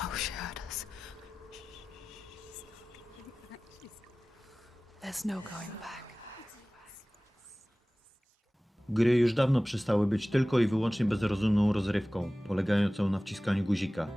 Oh, she heard us. There's no going back. Gry już dawno przestały być tylko i wyłącznie bezrozumną rozrywką, polegającą na wciskaniu guzika.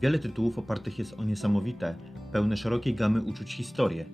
Wiele tytułów opartych jest o niesamowite, pełne szerokiej gamy uczuć historie.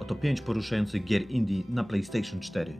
Oto pięć poruszających gier indie na PlayStation 4.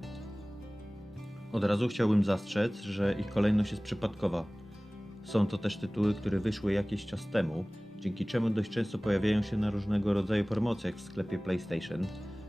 Od razu chciałbym zastrzec, że ich kolejność jest przypadkowa. Są to też tytuły, które wyszły jakiś czas temu, dzięki czemu dość często pojawiają się na różnego rodzaju promocjach w sklepie PlayStation.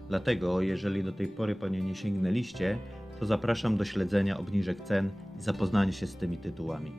Dlatego, jeżeli do tej pory po nie nie sięgnęliście, to zapraszam do śledzenia obniżek cen i zapoznania się z tymi tytułami.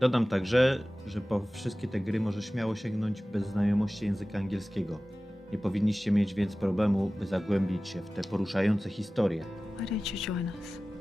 Dodam także, że po wszystkie te gry może śmiało sięgnąć bez znajomości języka angielskiego. Nie powinniście mieć więc problemu, by zagłębić się w te poruszające historie. Why don't you join us?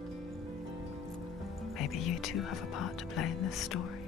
Maybe you too have a part to play in this story.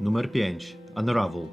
Numer 5. Unravel.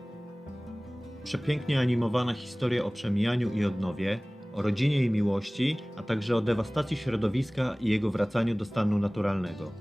Przepięknie animowana historia o przemijaniu i odnowie, o rodzinie i miłości, a także o dewastacji środowiska i jego wracaniu do stanu naturalnego.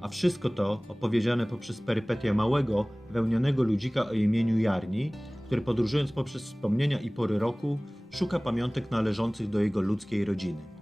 A wszystko to opowiedziane poprzez perypetia małego, wełnianego ludzika o imieniu Jarni, który podróżując poprzez wspomnienia i pory roku, szuka pamiątek należących do jego ludzkiej rodziny.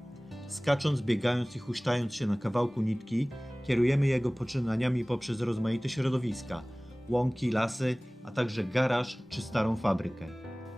Skacząc, biegając i huśtając się na kawałku nitki, kierujemy jego poczynaniami poprzez rozmaite środowiska, łąki, lasy, a także garaż czy starą fabrykę.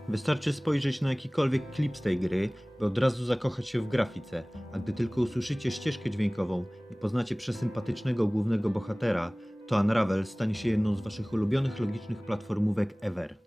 Wystarczy spojrzeć na jakikolwiek klip z tej gry, by od razu zakochać się w grafice, a gdy tylko usłyszycie ścieżkę dźwiękową i poznacie przesympatycznego głównego bohatera, to Unravel stanie się jedną z waszych ulubionych logicznych platformówek ever.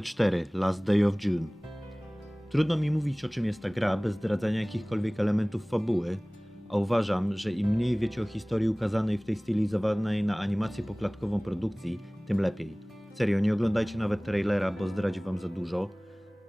Numer 4. Last Day of June. Trudno mi mówić o czym jest ta gra bez zdradzania jakichkolwiek elementów fabuły, a uważam, że im mniej wiecie o historii ukazanej w tej stylizowanej na animację poklatkową produkcji, tym lepiej. Serio, nie oglądajcie nawet trailera, bo zdradzi wam za dużo.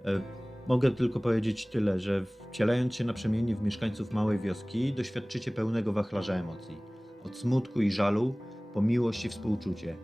E, mogę tylko powiedzieć tyle, że wcielając się naprzemiennie w mieszkańców małej wioski, doświadczycie pełnego wachlarza emocji. Od smutku i żalu, po miłość i współczucie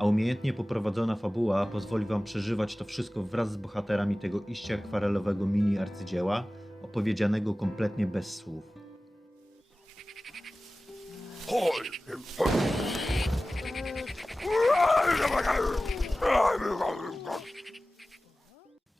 a umiejętnie poprowadzona fabuła pozwoli wam przeżywać to wszystko wraz z bohaterami tego iście akwarelowego mini arcydzieła, opowiedzianego kompletnie bez słów.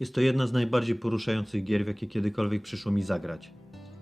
Jest to jedna z najbardziej poruszających gier, w jakie kiedykolwiek przyszło mi zagrać.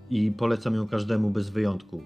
I polecam ją każdemu bez wyjątku.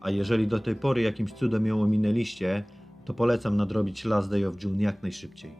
A jeżeli do tej pory jakimś cudem ją ominęliście, to polecam nadrobić Last Day of June jak najszybciej.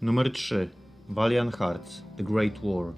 Numer 3. Valiant Hearts The Great War.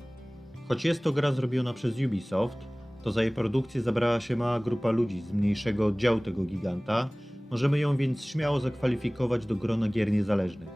Choć jest to gra zrobiona przez Ubisoft, to za jej produkcję zabrała się mała grupa ludzi z mniejszego oddziału tego giganta, możemy ją więc śmiało zakwalifikować do grona gier niezależnych.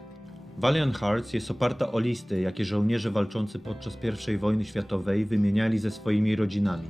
Valiant Hearts jest oparta o listy, jakie żołnierze walczący podczas I wojny światowej wymieniali ze swoimi rodzinami.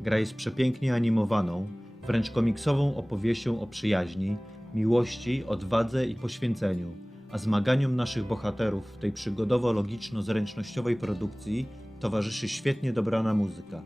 Gra jest przepięknie animowaną, wręcz komiksową opowieścią o przyjaźni, miłości, odwadze i poświęceniu, a zmaganiom naszych bohaterów w tej przygodowo-logiczno-zręcznościowej produkcji towarzyszy świetnie dobrana muzyka.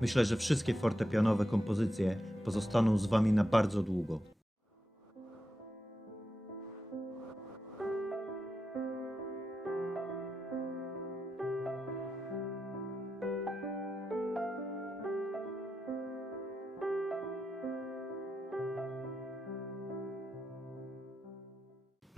Myślę, że wszystkie fortepianowe kompozycje pozostaną z Wami na bardzo długo.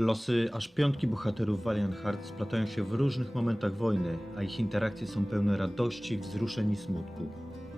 Losy aż piątki bohaterów Valiant Hearts splatają się w różnych momentach wojny, a ich interakcje są pełne radości, wzruszeń i smutku.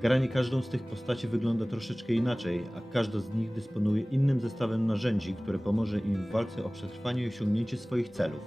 Granie każdą z tych postaci wygląda troszeczkę inaczej, a każda z nich dysponuje innym zestawem narzędzi, które pomoże im w walce o przetrwanie i osiągnięcie swoich celów.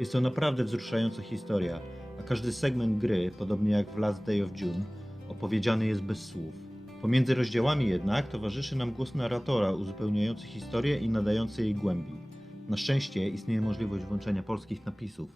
Jest to naprawdę wzruszająca historia, a każdy segment gry, podobnie jak w Last Day of June, opowiedziany jest bez słów. Pomiędzy rozdziałami jednak towarzyszy nam głos narratora uzupełniający historię i nadający jej głębi. Na szczęście istnieje możliwość włączenia polskich napisów.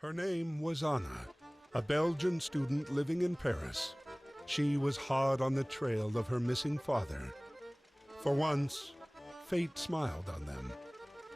Her name was Anna, a Belgian student living in Paris. She was hard on the trail of her missing father. For once, fate smiled on them.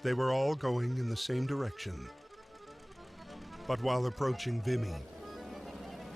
They were all going in the same direction. But while approaching Vimy,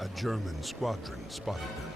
a German squadron spotted them.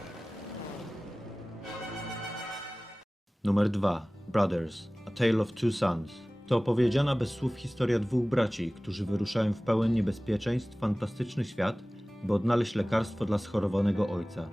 Numer 2. Brothers. A Tale of Two Sons. To opowiedziana bez słów historia dwóch braci, którzy wyruszają w pełen niebezpieczeństw fantastyczny świat, by odnaleźć lekarstwo dla schorowanego ojca.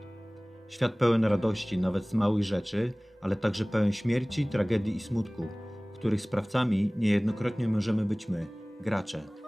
Świat pełen radości, nawet z małych rzeczy, ale także pełen śmierci, tragedii i smutku, których sprawcami niejednokrotnie możemy być my, gracze.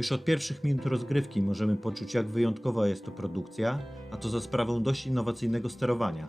Już od pierwszych minut rozgrywki możemy poczuć, jak wyjątkowa jest to produkcja, a to za sprawą dość innowacyjnego sterowania.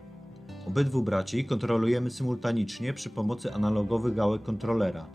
Obydwu braci kontrolujemy symultanicznie przy pomocy analogowych gałek kontrolera.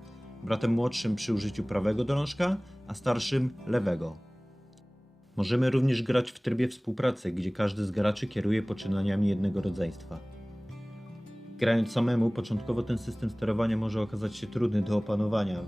Bratem młodszym przy użyciu prawego drążka, a starszym lewego. Możemy również grać w trybie współpracy, gdzie każdy z graczy kieruje poczynaniami jednego rodzeństwa. Grając samemu, początkowo ten system sterowania może okazać się trudny do opanowania,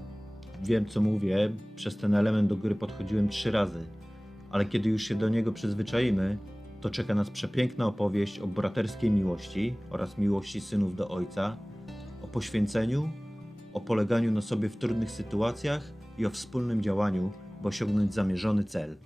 wiem co mówię, przez ten element do gry podchodziłem trzy razy, ale kiedy już się do niego przyzwyczaimy, to czeka nas przepiękna opowieść o braterskiej miłości oraz miłości synów do ojca, o poświęceniu, o poleganiu na sobie w trudnych sytuacjach i o wspólnym działaniu, by osiągnąć zamierzony cel.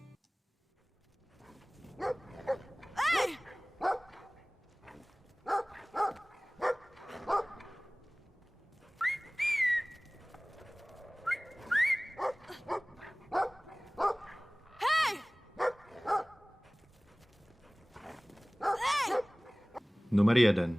Numer 1.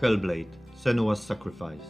Hellblade Senua's Sacrifice.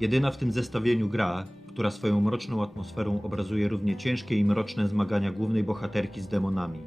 Jedyna w tym zestawieniu gra, która swoją mroczną atmosferą obrazuje równie ciężkie i mroczne zmagania głównej bohaterki z demonami,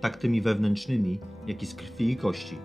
tak tymi wewnętrznymi, jak i z krwi i kości.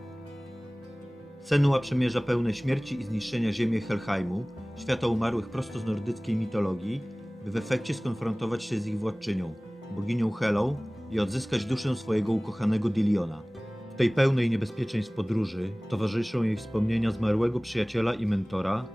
Senua przemierza pełne śmierci i zniszczenia ziemię Helheimu, świata umarłych prosto z nordyckiej mitologii, by w efekcie skonfrontować się z ich władczynią, boginią Helą i odzyskać duszę swojego ukochanego Diliona. W tej pełnej niebezpieczeństw podróży towarzyszą jej wspomnienia zmarłego przyjaciela i mentora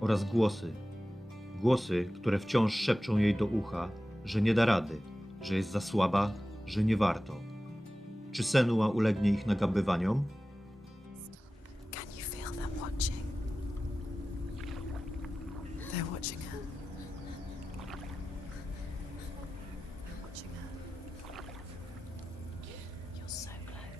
oraz głosy. Głosy, które wciąż szepczą jej do ucha, że nie da rady, że jest za słaba, że nie warto. Czy Senua ulegnie ich nagabywaniom?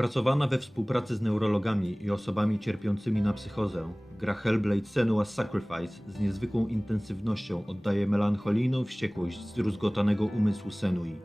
Opracowana we współpracy z neurologami i osobami cierpiącymi na psychozę, gra Hellblade Senua's Sacrifice z niezwykłą intensywnością oddaje melancholijną wściekłość zdruzgotanego umysłu Senui.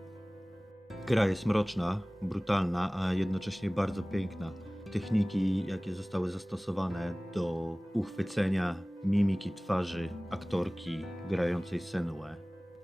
Gra jest mroczna, brutalna, a jednocześnie bardzo piękna. Techniki, jakie zostały zastosowane do uchwycenia mimiki twarzy aktorki grającej Senue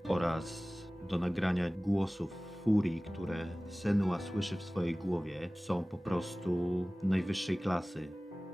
oraz do nagrania głosów furii, które Senua słyszy w swojej głowie, są po prostu najwyższej klasy.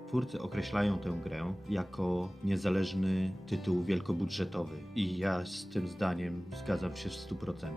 Twórcy określają tę grę jako niezależny tytuł wielkobudżetowy i ja z tym zdaniem zgadzam się w 100%.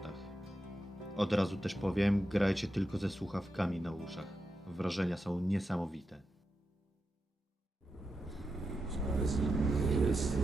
Od razu też powiem, grajcie tylko ze słuchawkami na uszach. Wrażenia są niesamowite. She lost?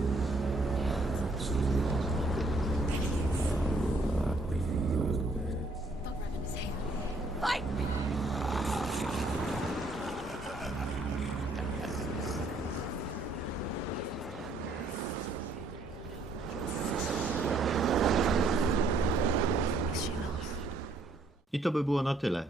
I to by było na tyle.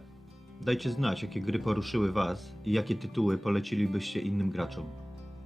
Dajcie znać, jakie gry poruszyły Was i jakie tytuły polecilibyście innym graczom.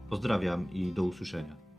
Pozdrawiam i do usłyszenia.